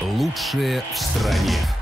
Лучшее в стране.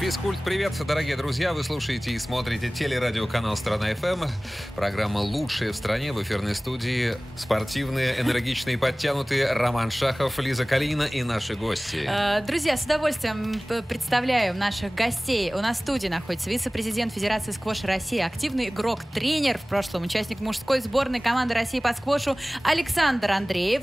Физкульт, привет, дорогие друзья! Вы слушаете и смотрите телерадиоканал «Страна ФМ». Программа «Лучшие в стране» в эфирной студии. Спортивные, энергичные, подтянутые Роман Шахов, Лиза Калина и наши гости. Э, Друзья, с удовольствием представляю наших гостей. У нас в студии находится вице-президент Федерации сквоша России, активный игрок, тренер в прошлом, участник мужской сборной команды России по сквошу Александр Андреев.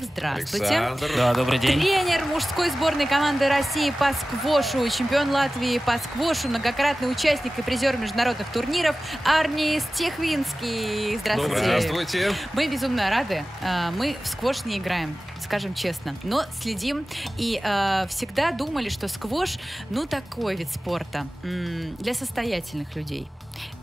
Здравствуйте. Александр. Да, добрый день. Тренер мужской сборной команды России по сквошу, чемпион Латвии по сквошу, многократный участник и призер международных турниров Арни Стехвинский. Здравствуйте. Здравствуйте. Мы безумно рады. Э, Мы в сквош не играем, скажем честно, но следим и э, всегда думали, что сквош, ну, такой вид спорта для состоятельных людей.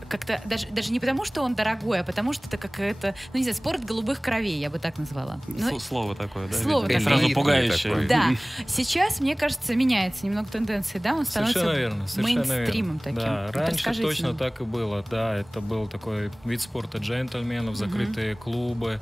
Как-то даже, даже не потому, что он дорогой, а потому что это какая-то, ну, не знаю, спорт голубых кровей, я бы так назвала. Ну, С- Слово такое, да? Слово такое. Сразу пугающее. такой. да, сейчас, мне кажется, меняется немного тенденции, да, он становится Совершенно верно, совершенно мейнстримом верно. таким. Да, Вот раньше точно нам. так и было. Да, это был такой вид спорта джентльменов, закрытые клубы.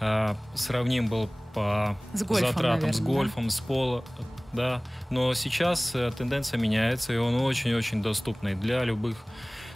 А, сравним был по С гольфом, затратам с наверное, да? гольфом, с пола. Да, но сейчас э, тенденция меняется, и он очень-очень доступный для любых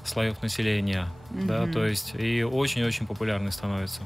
слоев населения, да, Мгм. то есть и очень-очень популярный становится.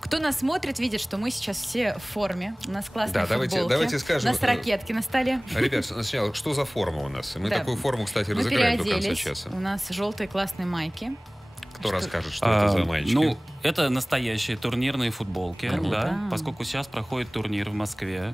Кто нас смотрит, видит, что мы сейчас все в форме. У нас классные Да, давайте- футболки. давайте скажем, У нас э, ракетки на столе. Ребят, сначала, что за форма у нас? Мы Да. такую форму, кстати, Мы разыграем до конца часа. У нас желтые классные майки. Кто Что- расскажет, что А, это за мальчики? Ну, это настоящие турнирные футболки, Круто. да, поскольку сейчас проходит турнир в Москве.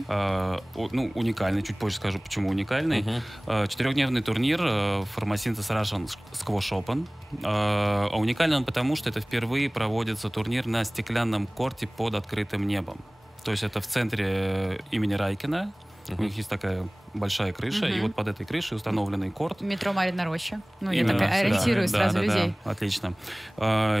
А, о- ну, уникальный, чуть позже скажу, почему уникальный. Мгм. А, Четырехдневный турнир э, Pharmaceuticals Russian Squash Open. А а уникальный он потому, что это впервые проводится турнир на стеклянном корте под открытым небом. То есть это в центре э, имени Райкина. У них есть такая большая крыша, и Мгм. вот под этой крышей установленный корт. Метро Марина Роща. Ну, я Именно, так да, ориентирую да, сразу да, людей. Да, отлично. А,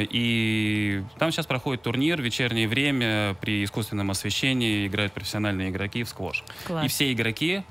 И там сейчас проходит турнир вечернее время при искусственном освещении играют профессиональные игроки в сквош. Класс. И все игроки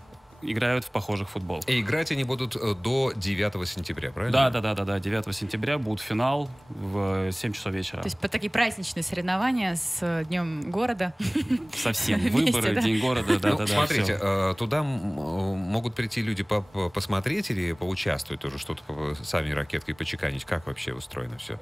играют в похожих футболках. И играть они будут э, до 9 сентября, правильно? Да, да, да, да, да. 9 сентября будет финал в 7 часов вечера. То есть такие праздничные соревнования с э, Днем города. Совсем выборы, да? День города, да, Ну, да, да. смотрите, э, туда э, могут прийти люди по- по- посмотреть или поучаствовать тоже, что-то сами ракеткой почеканить. Как вообще устроено все?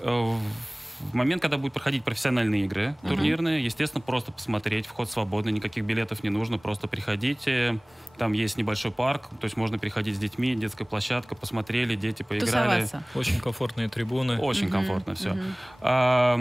В момент, когда будут проходить профессиональные игры, Мгм. турнирные, естественно, просто посмотреть, вход свободный, никаких билетов не нужно, просто приходите. Там есть небольшой парк, то есть можно приходить с детьми, детская площадка, посмотрели, дети поиграли. Тусоваться. Очень комфортные трибуны. Очень Мгм, комфортно все. А,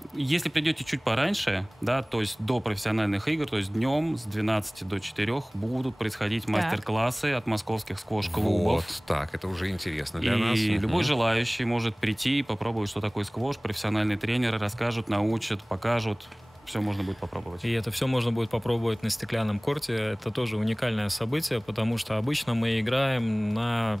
если придете чуть пораньше, да, то есть до профессиональных игр, то есть днем с 12 до 4 будут происходить мастер-классы от московских сквош-клубов. Вот, так, это уже интересно для И нас. любой Мгм. желающий может прийти и попробовать, что такое сквош. Профессиональные тренеры расскажут, научат, покажут. Все можно будет попробовать. И это все можно будет попробовать на стеклянном корте. Это тоже уникальное событие, потому что обычно мы играем на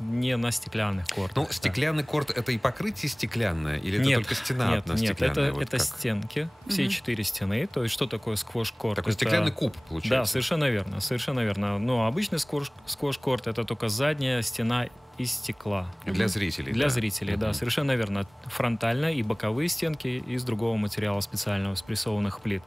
не на стеклянных кортах. Ну, да. стеклянный корт это и покрытие стеклянное, или это Нет, только стена нет, одна нет, стеклянная? это, Вот это как? стенки, все Мгм. четыре стены. То есть что такое сквош-корт? Такой Это- стеклянный куб, Да, получается. совершенно верно, совершенно верно. Но обычный сквош- сквош-корт это только задняя стена из стекла. Для зрителей. Для да. зрителей, да, Мгм. совершенно верно. Фронтальная и боковые стенки из другого материала специального, спрессованных плит.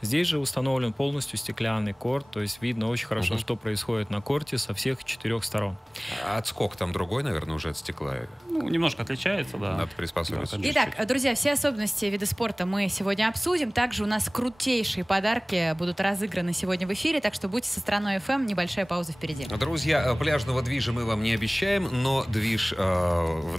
Здесь же установлен полностью стеклянный корт, то есть видно очень хорошо, Мгм. что происходит на корте со всех четырех сторон. А отскок там другой, наверное, уже от стекла. Ну, немножко отличается, да. Надо приспособиться. Да, Итак, друзья, все особенности вида спорта мы сегодня обсудим. Также у нас крутейшие подарки будут разыграны сегодня в эфире, так что будьте со страной FM. Небольшая пауза впереди. Друзья, э, пляжного движа мы вам не обещаем, но движ э, в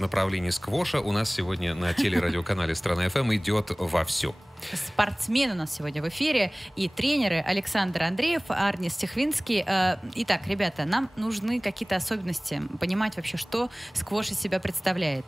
направлении сквоша у нас сегодня на телерадиоканале «Страна ФМ» идет вовсю. Спортсмены у нас сегодня в эфире и тренеры Александр Андреев, Арни Стехвинский. Э, Итак, ребята, нам нужны какие-то особенности, понимать вообще, что сквош из себя представляет.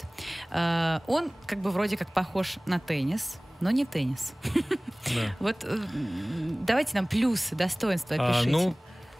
Э, Он как бы вроде как похож на теннис, но не теннис. Да. Вот э, давайте нам плюсы, достоинства А, опишите. ну,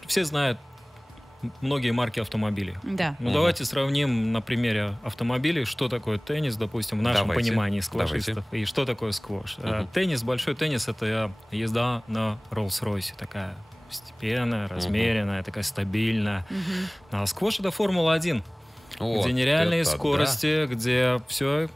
все знают многие марки автомобилей. Да. Ну, Мгм. давайте сравним на примере автомобилей, что такое теннис, допустим, в нашем Давайте. понимании сквошистов, и что такое сквош. Мгм. Теннис, большой теннис, это езда на Роллс-Ройсе, такая постепенная, размеренная, такая стабильная. Мгм. А сквош это Формула-1, Вот где нереальные это да. скорости, где все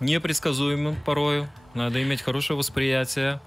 непредсказуемо порою. Надо иметь хорошее восприятие.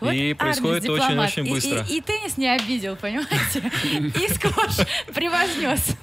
Вот И происходит очень-очень И- быстро. И, и теннис не обидел, понимаете? И сквош превознес.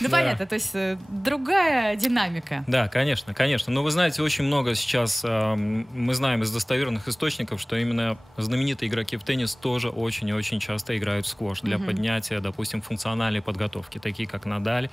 Ну, понятно, то есть э, другая динамика. Да, конечно, конечно. Но вы знаете, очень много сейчас мы знаем из достоверных источников, что именно знаменитые игроки в теннис тоже очень и очень часто играют в сквош для поднятия, допустим, функциональной подготовки, такие как Надаль,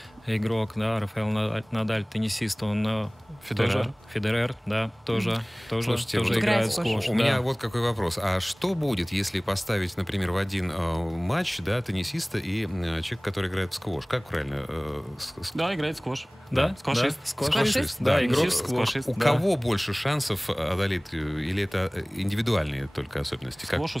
игрок, да, Рафаэл На- Надаль, теннисист, он э, Федерер. тоже, Федерер, да, тоже, тоже, Слушайте, тоже вот играет в в сквош. У да. меня вот какой вопрос. А что будет, если поставить, например, в один э, матч, да, теннисиста и э, человек, который играет в сквош? Как правильно? Э, с- с- Да, играет сквош. Да, Сквошист. да, сквошист, Сквошист, да, да. игрок сквошист. У да. кого больше шансов одолеть? э, Или это э, индивидуальные только особенности? Как? Сквош у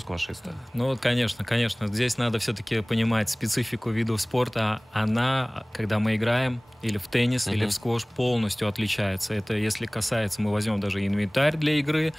сквошиста. Ну вот, конечно, конечно. Здесь надо все-таки понимать специфику видов спорта. Она, когда мы играем или в теннис, или Мгм. в сквош, полностью отличается. Это если касается, мы возьмем даже инвентарь для игры,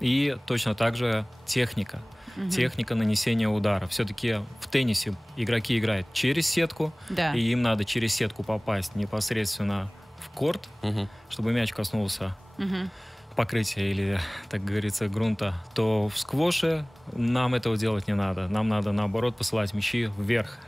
и точно так же техника. Мгм. Техника нанесения удара. Все-таки в теннисе игроки играют через сетку, Да. и им надо через сетку попасть непосредственно в корт, Мгм. чтобы мяч коснулся Мгм. покрытия или, так говорится, грунта, то в сквоше нам этого делать не надо. Нам надо, наоборот, посылать мячи вверх.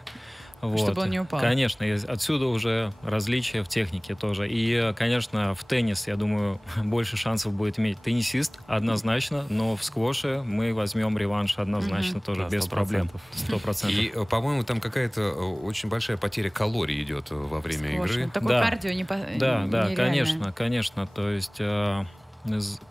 Вот. Чтобы он не упал. Конечно, и отсюда уже различия в технике тоже. И, конечно, в теннис, я думаю, больше шансов будет иметь теннисист однозначно, но в сквоше мы возьмем реванш однозначно Мгм. тоже Да, без 100%. проблем. Сто процентов. И, э, по-моему, там какая-то э, очень большая потеря калорий идет э, во время Сквош. игры. Такое Да. кардио не по- Да, да, нереальное. конечно, конечно. То есть э,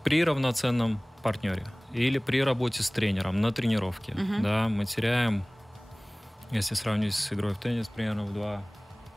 при равноценном партнере или при работе с тренером на тренировке, Мгм. да, мы теряем, если сравнить с игрой в теннис, примерно в два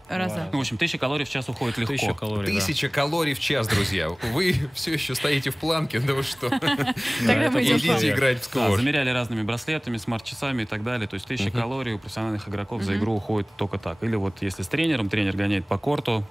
Раза. Ну, в общем, тысяча калорий в час уходит легко. тысячи калорий. да. Тысяча калорий в час, друзья. Вы все еще стоите в планке, да вы что? Да, Тогда мы Идите играть в Да, сквош. замеряли разными браслетами, смарт-часами и так далее. То есть тысяча калорий у профессиональных игроков за игру уходит только так. Или вот если с тренером, тренер гоняет по корту.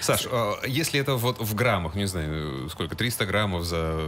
Саш, а если это вот в граммах, не знаю, сколько, 300 граммов за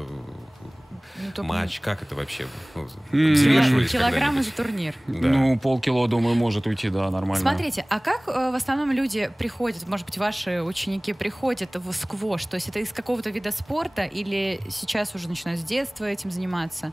Ну, матч, как это вообще? Ну, взвешивались Килограммы за турнир. Да. ну, полкило, думаю, может уйти, да, нормально. Смотрите, а как э, в основном люди приходят, может быть, ваши ученики приходят в сквош? То есть это из какого-то вида спорта или сейчас уже начинают с детства этим заниматься?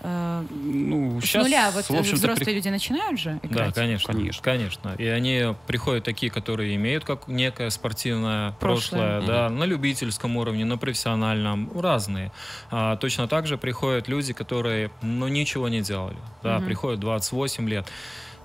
Э, Ну, с сейчас, нуля вот взрослые при- люди начинают же Да, играть? конечно, Конечно. конечно, И они приходят такие, которые имеют как некое спортивное Прошлое. прошлое, да, на любительском уровне, на профессиональном, разные. А, точно так же приходят люди, которые, ну, ничего не делали. Да, Мгм. приходят 28 лет.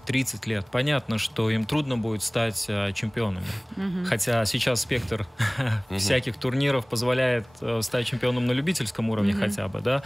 30 лет. Понятно, что им трудно будет стать а, чемпионами. Мгм. Хотя сейчас спектр Мгм. всяких турниров позволяет э, стать чемпионом на любительском уровне Мгм. хотя бы, да.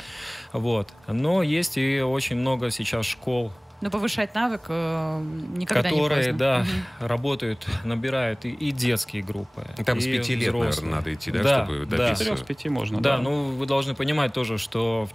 Вот. Но есть и очень много сейчас школ, Но повышать навык э, никогда не которые, да, Мгм. работают, набирают и, и детские группы. Там с и пяти лет, наверное, взрослые. надо идти, да, Да, чтобы да. добиться. С трех, с пяти можно, Да, да. ну вы должны понимать тоже, что в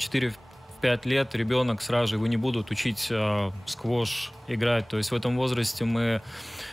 4-5 лет ребенок сразу же его не будут учить э, сквош играть. То есть в этом возрасте мы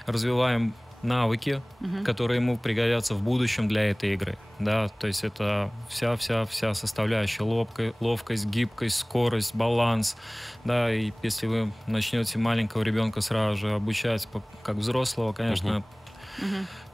развиваем навыки, Мгм. которые ему пригодятся в будущем для этой игры. Да, то есть это вся-вся-вся составляющая ловко- ловкость, гибкость, скорость, баланс. Да, и если вы начнете маленького ребенка сразу же обучать как взрослого, конечно,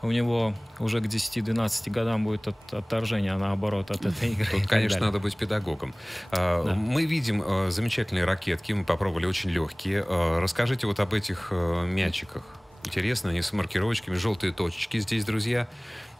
У него уже к 10-12 годам будет от- отторжение, наоборот, от этой игры. и Тут, конечно, надо быть педагогом. А, Да. Мы видим э, замечательные ракетки, мы попробовали очень легкие. Э, Расскажите вот об этих э, мячиках. Интересно, они с маркировочками, желтые точечки здесь, друзья.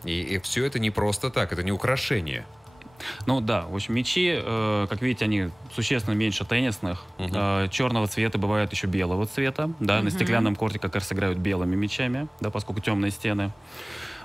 И, все это не просто так, это не украшение. Ну да, в общем, мячи, э, как видите, они существенно меньше теннисных. Мгм. Э, черного цвета бывают еще белого цвета. Да, Мгм. на стеклянном корте как раз играют белыми мячами, да, поскольку темные стены.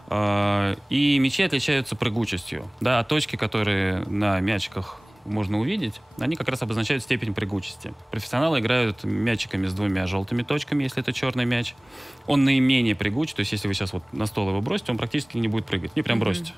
Э, и мячи отличаются прыгучестью. Да, а точки, которые на мячиках можно увидеть, они как раз обозначают степень прыгучести. Профессионалы играют мячиками с двумя желтыми точками, если это черный мяч. Он наименее прыгуч, то есть если вы сейчас вот на стол его бросите, он практически не будет прыгать. Не прям бросите.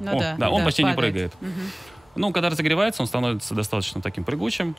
Ну О, да, да, он почти не падает. прыгает. Мгм. Ну, когда разогревается, он становится достаточно таким прыгучим.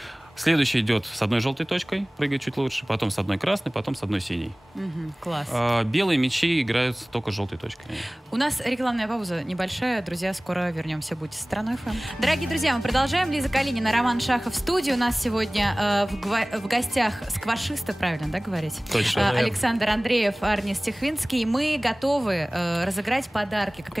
Следующий идет с одной желтой точкой, прыгает чуть лучше, потом с одной красной, потом с одной синей. Мгм, класс. А белые мячи играются только с желтой точкой. У нас рекламная пауза небольшая. Друзья, скоро вернемся. Будьте с страной ФМ. Дорогие друзья, мы продолжаем. Лиза Калинина, Роман Шахов в студии. У нас сегодня э, в, гва- в гостях сквашисты, правильно, да, говорить? Точно. Э, Александр Андреев, Арни Стехвинский. Мы готовы э, разыграть подарки, как и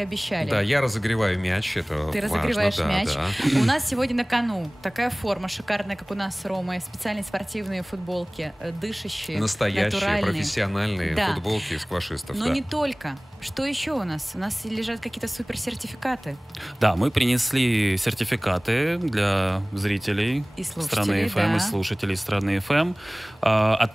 обещали. Да, я разогреваю мяч, это Ты важно, разогреваешь да, мяч. да. У нас сегодня на кону такая форма шикарная, как у нас с Ромой. Специальные спортивные футболки, э, дышащие, Настоящие, натуральные. профессиональные Да. футболки сквашистов. Но да. не только. Что еще у нас? У нас лежат какие-то суперсертификаты. Да, мы принесли сертификаты для зрителей И слушателей, страны ФМ да. и слушателей страны ФМ а, от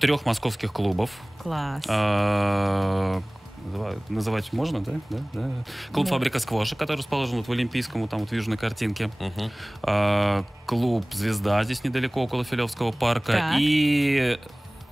трех московских клубов. Класс. А, называют- Называть можно, да? да, да. Клуб. «Фабрика сквоша», который расположен вот в Олимпийском, вот там вот вижу на картинке. А, Клуб «Звезда» здесь недалеко, около Филевского парка. Так. И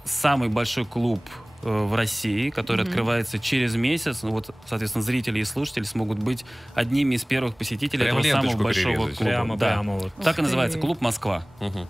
самый большой клуб э, в России, который Мгм. открывается через месяц. Ну, вот, соответственно, зрители и слушатели смогут быть одними из первых посетителей Прям этого самого большого перерезать. клуба. Прямо, Да. прямо вот. Так Ух и называется клуб Москва. Мгм.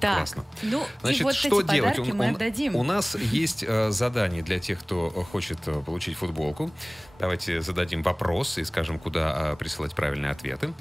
Так, классно. ну Значит, и вот что эти делать? У- мы отдадим. У нас есть э, задание для тех, кто э, хочет э, получить футболку. Давайте зададим вопрос и скажем, куда э, присылать правильные ответы.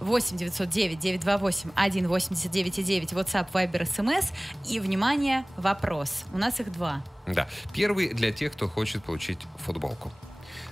8 909 928 189 WhatsApp, Viber, SMS. И, внимание, вопрос. У нас их два. Да. Первый для тех, кто хочет получить футболку.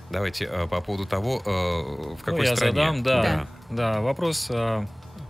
Давайте э, по поводу того, э, в какой Ну, я стране. задам, да. Да. Да, вопрос а,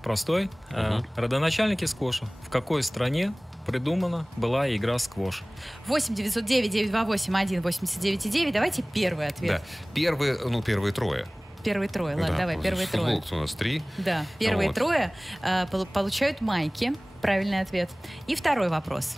простой. Мгм. родоначальники сквоша. В какой стране придумана была игра сквош? 8 909 928 189 Давайте первый ответ. Да. Первые, ну, первые трое. Первые трое. Ладно, Да. давай, первые трое. Футболок у нас три. Да, первые Вот. трое э, пол- получают майки. Правильный ответ. И второй вопрос.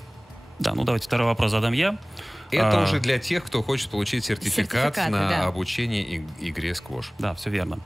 Да, ну давайте второй вопрос задам я. Это А. уже для тех, кто хочет получить сертификат на да. обучение и- игре сквош. Да, все верно.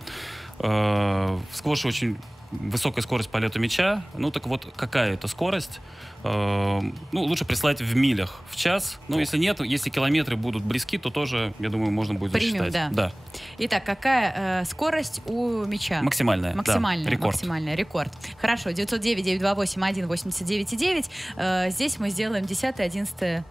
Э, В сквоше очень высокая скорость полета мяча. Ну так вот, какая это скорость? Э, Ну, лучше прислать в милях в час. Ну, если нет, если километры будут близки, то тоже, я думаю, можно будет Примем, засчитать. да. Итак, какая э, скорость у мяча? Максимальная. да, Максимальная, рекорд. максимальная, рекорд. Хорошо, 909-928-189-9. Э, здесь мы сделаем 10 11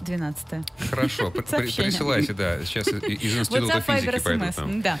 12 Хорошо, присылайте, да. Сейчас из института физики пойдут SMS. нам. Да.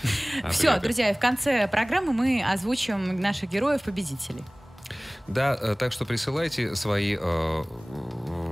Все, ответы. друзья, в конце программы мы озвучим наших героев-победителей. Да, э, так что присылайте свои, э,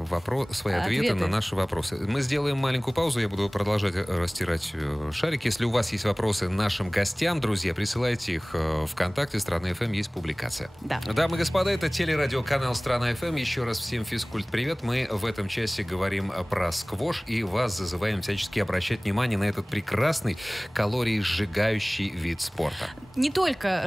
вопро- свои ответы, Ответы. на наши вопросы. Мы сделаем маленькую паузу, я буду продолжать э, растирать э, шарик. Если у вас есть вопросы нашим гостям, друзья, присылайте их э, ВКонтакте, Страна ФМ, есть публикация. Да. Дамы и господа, это телерадиоканал Страна ФМ. Еще раз всем физкульт привет. Мы в этом часе говорим про сквош и вас зазываем всячески обращать внимание на этот прекрасный калорий сжигающий вид спорта. Не только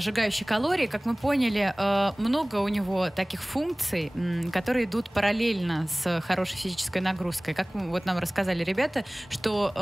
сжигающие калории, как мы поняли, много у него таких функций, которые идут параллельно с хорошей физической нагрузкой. Как вот нам рассказали ребята, что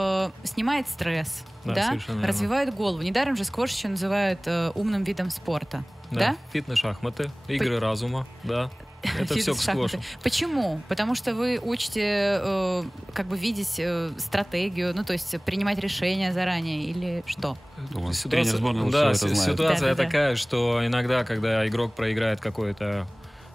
э, снимает стресс, Да, да, развивает голову. Недаром же сквош еще называют э, умным видом спорта. Да? Фитнес-шахматы, игры разума, да. Это все к сквошу. Почему? Потому что вы учите э, как бы видеть э, стратегию, ну то есть принимать решения заранее или что? Думаю, Ситуация- тренер сборной лучше да, это знает. ситуация Да-да-да. такая, что иногда, когда игрок проиграет какой-то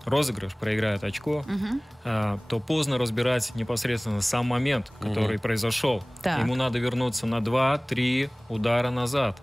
розыгрыш, проиграет очко, Мгм. а, то поздно разбирать непосредственно сам момент, который Мгм. произошел. Так. Ему надо вернуться на 2-3 удара назад,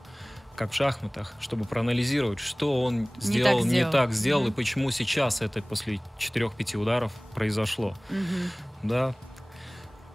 как в шахматах, чтобы проанализировать, что он сделал, не сделал. так сделал, Мгм. и почему сейчас это после 4-5 ударов произошло. Мгм. Да,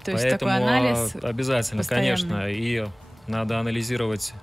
То есть Поэтому такой анализ обязательно, постоянный. конечно, и надо анализировать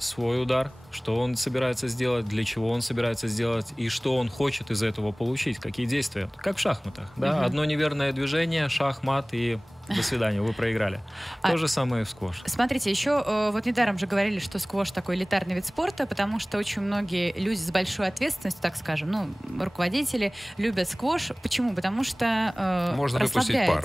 свой удар, что он собирается сделать, для чего он собирается сделать и что он хочет из этого получить, какие действия. Как в шахматах. Да? Мгм. Одно неверное движение, шахмат и до свидания, вы проиграли. А- То же самое и в сквош. Смотрите, еще э, вот недаром же говорили, что сквош такой элитарный вид спорта, потому что очень многие люди с большой ответственностью, так скажем, ну, руководители любят сквош. Почему? Потому что э, Можно выпустить расслабляет. пар.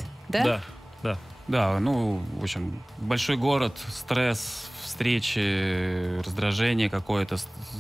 Да? Да, да. Да, ну, в общем, большой город, стресс, встречи, раздражение какое-то.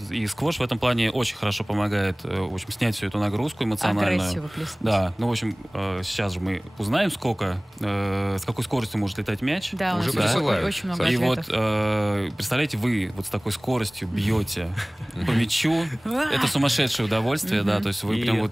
И сквош в этом плане очень хорошо помогает, э, в общем, снять всю эту нагрузку эмоциональную. Да, ну, в общем, э, сейчас же мы узнаем, сколько, э, с какой скоростью может летать мяч. Да, Уже присылают. очень много И вот, ответов. э, представляете, вы вот с такой скоростью бьете по мячу. Это сумасшедшее удовольствие, да, то есть вы прям вот,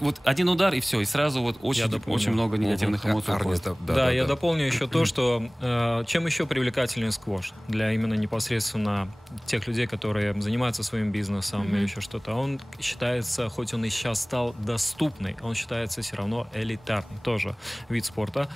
вот один удар и все, и сразу вот очень, очень много негативных эмоций да, Да, я дополню еще то, что э, чем еще привлекательный сквош для именно непосредственно тех людей, которые занимаются своим бизнесом Мгм. или еще что-то. Он считается, хоть он и сейчас стал доступный, он считается все равно элитарный тоже вид спорта.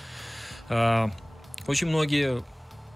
Э, очень многие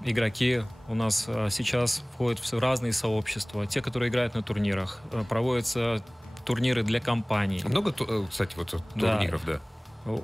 игроки у нас э, сейчас входят в разные сообщества. Те, которые играют на турнирах, э, проводятся турниры для компаний. Много, э, кстати, вот Да. турниров, да. О-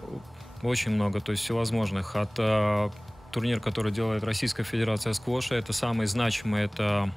Очень много, то есть всевозможных. От э, турнир, который делает Российская Федерация сквоша, это самый значимый, это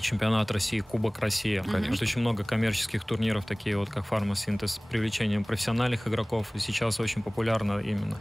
чемпионат России, Кубок России. Конечно. Очень много коммерческих турниров, такие вот как фармасинтез, с привлечением профессиональных игроков. И сейчас очень популярно именно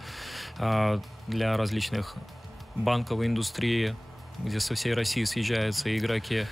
а, для различных банковой индустрии, где со всей России съезжаются игроки.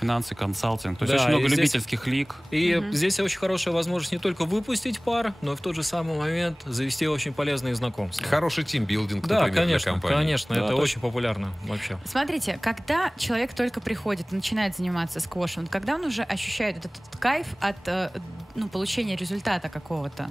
Финансы, консалтинг. То есть Да, очень много здесь- любительских лиг. И Мгм. здесь очень хорошая возможность не только выпустить пар, но и в тот же самый момент завести очень полезные знакомства. Хороший тимбилдинг, Да, например, для конечно, компании. конечно, Да, это точно. очень популярно вообще. Смотрите, когда человек только приходит, начинает заниматься сквошем, когда он уже ощущает этот кайф от э, ну, получения результата какого-то?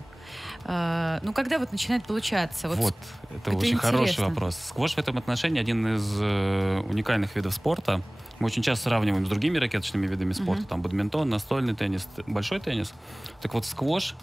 Э, ну, когда вот начинает получаться? Вот, Вот, это, это очень хороший интересно. вопрос. Сквош в этом отношении один из э, уникальных видов спорта. Мы очень часто сравниваем с другими ракеточными видами спорта, Мгм. там бадминтон, настольный теннис, большой теннис. Так вот, сквош,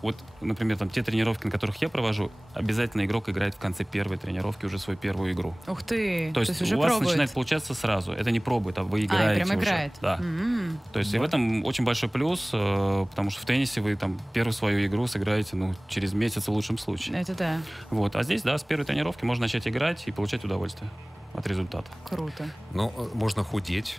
вот, например, там те тренировки, на которых я провожу, обязательно игрок играет в конце первой тренировки уже свою первую игру. Ух ты, То есть, уже у вас пробует. начинает получаться сразу. Это не пробует, а вы а, играете и прям уже. играет. Да. М. То есть и в этом очень большой плюс, э, потому что в теннисе вы там первую свою игру сыграете ну, через месяц в лучшем случае. Это да, Вот. А здесь, да, с первой тренировки можно начать играть и получать удовольствие от результата. круто. Ну, э, можно худеть,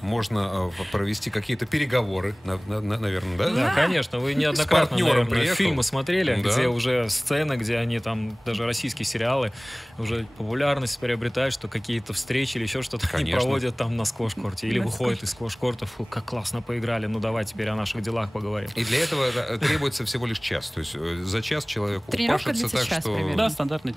можно э, провести какие-то переговоры, на- на- на- наверное, да? Да, конечно, вы неоднократно, наверное, приехал. фильмы смотрели, Да. где уже сцены, где они там, даже российские сериалы, уже популярность приобретают, что какие-то встречи или еще что-то они Конечно. проводят там на сквош-корте. Или На выходят из сквош-кортов, «Фу, как классно поиграли, ну давай теперь о наших делах поговорим. И для этого э, требуется всего лишь час. То есть за час человек упашется так, что... Да, стандартная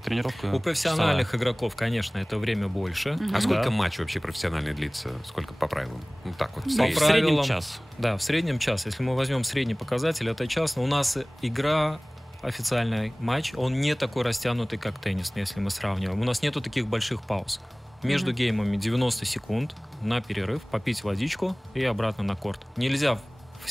тренировка. У профессиональных игроков, конечно, это время больше. А Да. сколько матч вообще профессиональный длится? Сколько по правилам? Ну, так вот, в По В среднем. час. Да, в среднем час. Если мы возьмем средний показатель, это час. Но у нас игра официальный матч, он не такой растянутый, как теннисный, если мы сравниваем. У нас нету таких больших пауз. Между Мгм. геймами 90 секунд на перерыв, попить водичку и обратно на корт. Нельзя в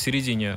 середине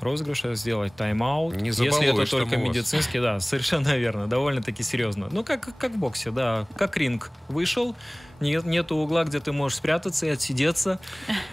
розыгрыша сделать тайм-аут. Не если это только медицинский, да, совершенно верно, довольно-таки серьезно. Ну, как, как в боксе, да, как ринг. Вышел, нет, нету угла, где ты можешь спрятаться и отсидеться.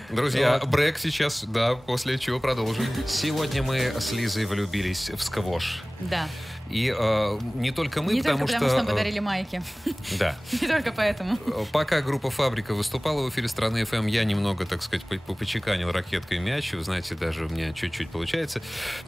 Друзья, Вот. брейк сейчас, да, после чего продолжим. Сегодня мы с Лизой влюбились в сквош. Да. И э, не только мы, не потому, только потому, что нам э, подарили майки. Да. Не только поэтому. Пока группа «Фабрика» выступала в эфире «Страны ФМ», я немного, так сказать, по- по- почеканил ракеткой мяч. Вы знаете, даже у меня чуть-чуть получается.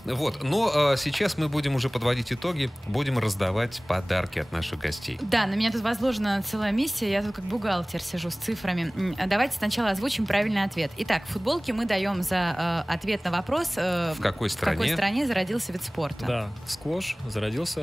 Вот. Но э, сейчас мы будем уже подводить итоги, будем раздавать подарки от наших гостей. Да, на меня тут возложена целая миссия. Я тут как бухгалтер сижу с цифрами. А Давайте сначала озвучим правильный ответ. Итак, футболки мы даем за э, ответ на вопрос, э, В какой в какой стране? стране зародился вид спорта. Да, сквош зародился adios.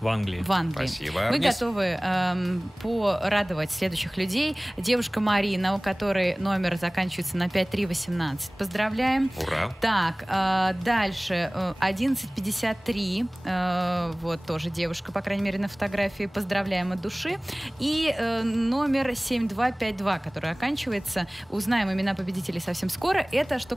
В Англии. В Англии. Спасибо, Мы Арнис. готовы эм, порадовать следующих людей. Девушка Марина, у которой номер заканчивается на 5318. Поздравляем. Ура! Так, э, дальше. э, 11.53. э, вот тоже девушка, по крайней мере, на фотографии. Поздравляем от души. И э, номер 7252, который оканчивается. Узнаем имена победителей совсем скоро. Это что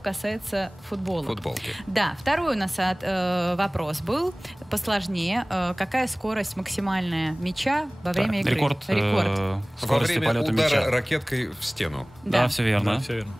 касается футбола. Футболки. Да, второй у нас от, э, вопрос был посложнее. Э, какая скорость максимальная мяча во время игры? Рекорд, э, Рекорд. Во скорости время полета удара мяча. ракеткой в стену. Да, все верно. Да, все верно.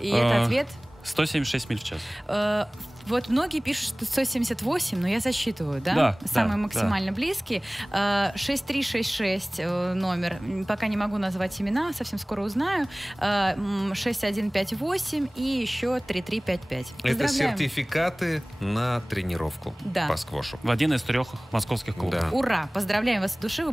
И это э, ответ. 176 миль в час. Э, вот многие пишут, что 178, но я засчитываю, да? Да, Самый да, максимально близкий. Э, 6366 э, номер. М, Пока не могу назвать имена, совсем скоро узнаю. Э, м, 6158 и еще 3355. Это сертификаты на тренировку Да. по сквошу. В один из трех московских клубов. Да. Ура! Поздравляем вас от души, вы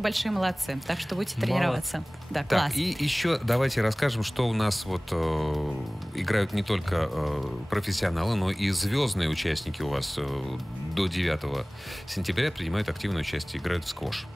большие молодцы. Так что будете тренироваться. Да, Так, класс. и еще давайте расскажем, что у нас вот э, играют не только э, профессионалы, но и звездные участники у вас э, до 9 сентября принимают активное участие, играют в сквош.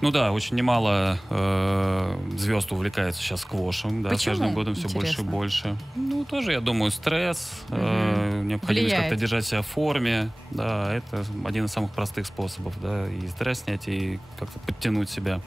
Ну да, очень немало э, звезд увлекается сейчас сквошем, да, с Почему? каждым годом все больше и больше. Ну, тоже, я думаю, стресс, э, необходимость как-то держать себя в форме, да, это один из самых простых способов, да, и стресс снять, и как-то подтянуть себя.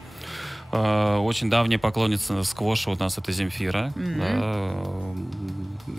Э, очень давняя поклонница сквоша у нас это Земфира, Мгм. да,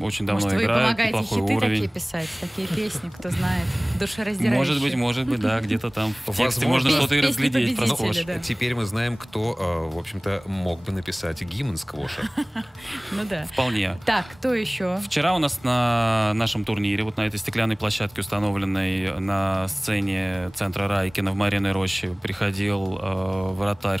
очень давно Может, вы играет, помогаете неплохой хиты уровень. такие писать, такие песни, кто знает, душераздирающие. Может быть, может быть, да, где-то там в тексте Возможно. можно что-то и разглядеть про сквош. да. Теперь мы знаем, кто, э, в общем-то, мог бы написать гимн сквоша. Ну да. Вполне. Так, кто еще? Вчера у нас на нашем турнире, вот на этой стеклянной площадке, установленной на сцене центра Райкина в Мариной Роще, приходил э, вратарь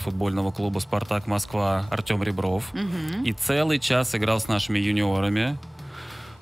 футбольного клуба «Спартак Москва» Артем Ребров. И целый час играл с нашими юниорами.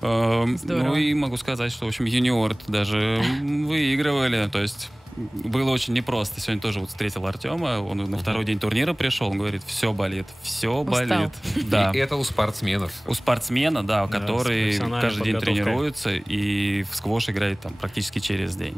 Эм, Здорово. Ну и могу сказать, что, в общем, юниор даже выигрывали. То есть было очень непросто. Сегодня тоже вот встретил Артема. Он на второй день турнира пришел. Он говорит, все болит, все Устал. болит. Да. И это у спортсменов. У спортсмена, да, Да, который каждый день тренируется и в сквош играет там практически через день.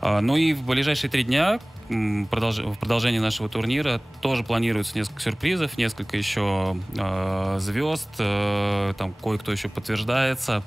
А, Ну и в ближайшие три дня продолж- в продолжении нашего турнира тоже планируется несколько сюрпризов, несколько еще э, звезд, э, там кое-кто еще подтверждается.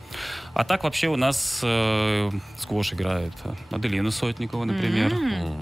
А так вообще у нас э, сквош играет Аделина Сотникова, например. М.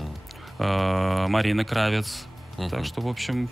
э, Марина Кравец. Мгм. Так что, в общем,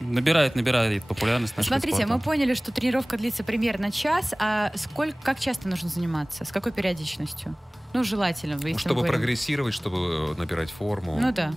набирает, набирает популярность Смотрите, спорта. мы поняли, что тренировка длится примерно час, а сколько, как часто нужно заниматься? С какой периодичностью? Ну, желательно, Чтобы прогрессировать, чтобы э, набирать форму. Ну да,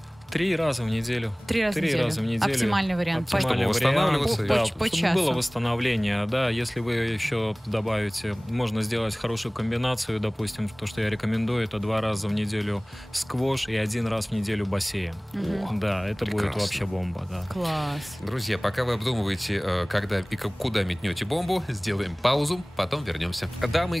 Три раза в неделю. три раза Три в неделю. раза в неделю. Оптимальный вариант. По- Чтобы восстанавливаться вариант. и- Да, По- по чтобы часу. было восстановление, да. Если вы еще добавите, можно сделать хорошую комбинацию, допустим, то, что я рекомендую, это два раза в неделю сквош и один раз в неделю бассейн. Мгм. Да, это будет Прекрасно. вообще бомба, да. Класс. Друзья, пока вы обдумываете, э, когда и куда метнете бомбу, сделаем паузу, потом вернемся. Дамы и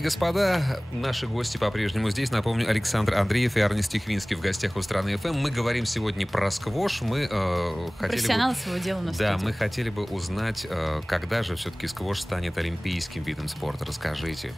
господа, наши гости по-прежнему здесь. Напомню, Александр Андреев и Арни Стихвинский в гостях у страны ФМ. Мы говорим сегодня про сквош. Мы э, хотели бы... Профессионалы своего дела на Да, студии. мы хотели бы узнать, э, когда же все-таки сквош станет олимпийским видом спорта. Расскажите.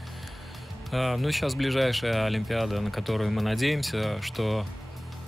А, ну, сейчас ближайшая Олимпиада, на которую мы надеемся, что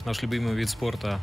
наш любимый вид спорта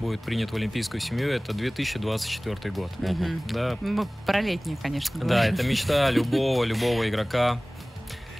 будет принят в олимпийскую семью, это 2024 год. Мгм. Да, Мы про летние, конечно. да, говорим. это мечта любого, любого игрока,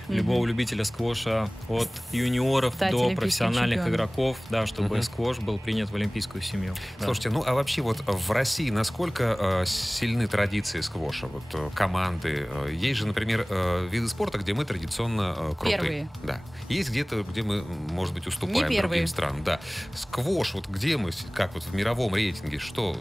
Любого любителя сквоша, от юниоров Стать до профессиональных чемпионом. игроков, да, чтобы Мгм. сквош был принят в олимпийскую семью. Да. Слушайте, ну а вообще вот в России насколько э, сильны традиции сквоша? Вот э, команды. э, есть же, например, э, виды спорта, где мы традиционно э, крутые. Первые. Да. Есть где-то, где мы, может быть, уступаем другим странам. Да. Сквош, вот где мы, как вот в мировом рейтинге, что?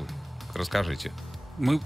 Расскажите. Мы,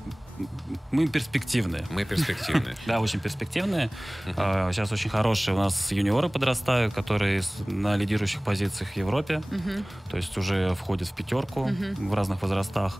мы перспективные. Мы перспективные. Да, очень перспективные. А, Сейчас очень хорошие у нас юниоры подрастают, которые на лидирующих позициях в Европе, то есть уже входят в пятерку в разных возрастах.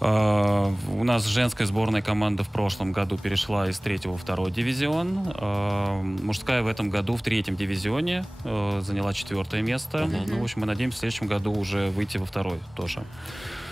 А, У нас женская сборная команда в прошлом году перешла из третьего в второй дивизион. А, Мужская в этом году в третьем дивизионе заняла четвертое место. Ну, в общем, мы надеемся в следующем году уже выйти во второй тоже.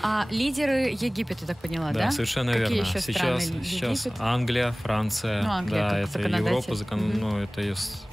А лидеры Египет, я так поняла, да? Да, совершенно Какие верно. еще сейчас, страны? сейчас? Англия, Франция, Ну, Англия да, как это. Европа, закон, Мгм. ну это есть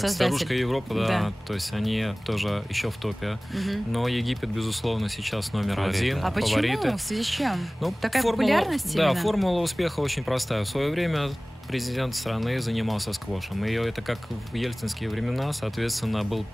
так, старушка Европа, да, Да. то есть они тоже еще в топе. Мгм. Но Египет, безусловно, сейчас номер Фаворит, один. да. А почему? фавориты. В связи с чем? Ну, Такая формула- популярность Да, именно? формула успеха очень простая. В свое время президент страны занимался сквошем. И это как в ельцинские времена, соответственно, был,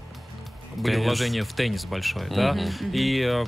были Теннис. вложения в теннис большой. Да? Мгм. Мгм. И э,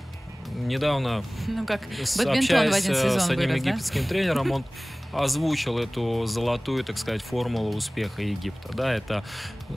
недавно, Ну как, с- бадминтон в общаясь один э, сезон с одним вырос, да? египетским тренером, он озвучил эту золотую, так сказать, формулу успеха Египта. Да, это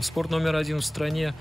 спорт номер один в стране,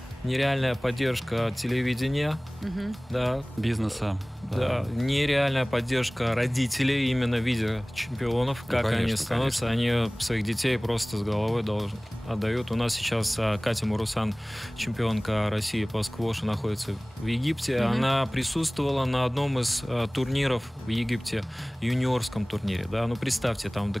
нереальная поддержка телевидения, Мгм. да, Бизнеса. да, нереальная поддержка родителей именно видя чемпионов, Ну, как они конечно, становятся, они своих детей просто с головой должны отдают. У нас сейчас а, Катя Мурусан, чемпионка России по сквошу, находится в Египте. Мгм. Она присутствовала на одном из а, турниров в Египте, юниорском турнире. Да, ну представьте, там до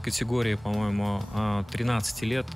категории, по-моему, а, 13 лет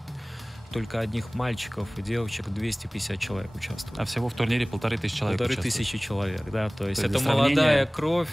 только одних мальчиков и девочек 250 человек участвует. А всего в турнире полторы тысячи человек Полторы тысячи человек, да, то есть есть это сравнения- молодая кровь,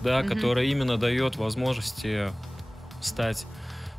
да, Мгм. которая именно дает возможности стать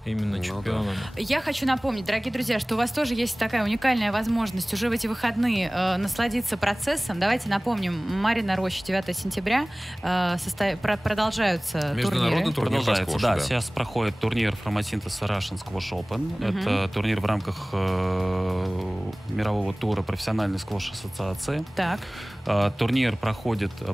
именно Ну да. чемпионом. Я хочу напомнить, дорогие друзья, что у вас тоже есть такая уникальная возможность уже в эти выходные э, насладиться процессом. Давайте напомним, Марина Роща, 9 сентября, э, состо- про- продолжаются Международный турниры. турнир Продолжается, да, да. Сейчас проходит турнир Фромасинтез Russian Squash Open. Мгм. Это турнир в рамках э, мирового тура профессиональной сквош ассоциации. Так, Э, Турнир проходит, э,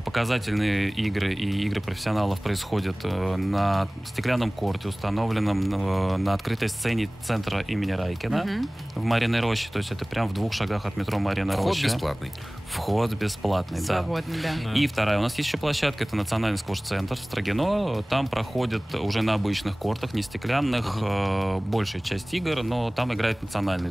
показательные игры и игры профессионалов происходят э, на стеклянном корте, установленном э, на открытой сцене центра имени Райкина Мгм. в Мариной Роще. То есть это прям в двух шагах от метро Марина Вход Роща. бесплатный. Вход бесплатный, да. свободный, да. Да. И вторая у нас есть еще площадка, это Национальный сквош-центр в Строгино. Там проходит уже на обычных кортах, не стеклянных, э, большая часть игр, но там играет национальный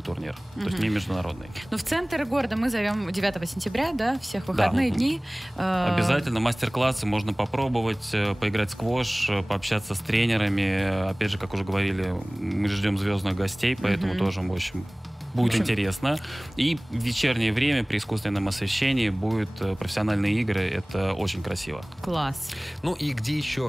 турнир, то есть не международный. Ну, в центр города мы зовем 9 сентября, да, всех Да. выходные дни. Э, Обязательно мастер-классы можно попробовать, э, поиграть в сквош, пообщаться с тренерами. Опять же, как уже говорили, мы ждем звездных гостей, поэтому Мгм. тоже, в общем, будет общем- интересно. И в вечернее время при искусственном освещении будут э, профессиональные игры. Это очень красиво. Класс. Ну и где еще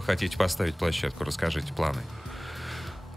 хотите поставить площадку? Расскажите планы.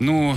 Ну,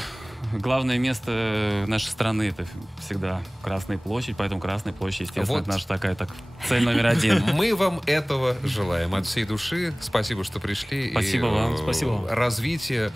главное место нашей страны это всегда Красная площадь, поэтому Красная площадь, естественно, Вот. это наша такая так цель номер один. Мы вам этого желаем от всей души. Спасибо, что пришли. Спасибо И, вам. э, Спасибо вам. Развития,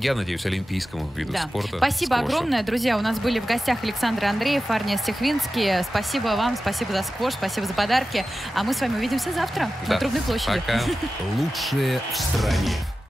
я надеюсь, олимпийскому виду Да. спорта. Спасибо сквошу. огромное, друзья. У нас были в гостях Александр Андреев, Арния Стехвинский. Спасибо вам, спасибо за сквош, спасибо за подарки. А мы с вами увидимся завтра Да. на Трубной площади. Пока. Лучшее в стране.